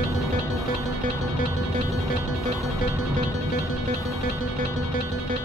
Thank you.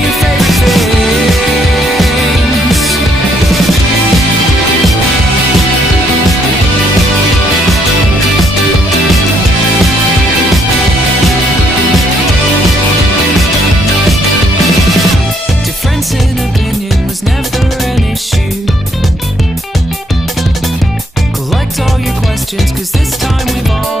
Cause this time we've all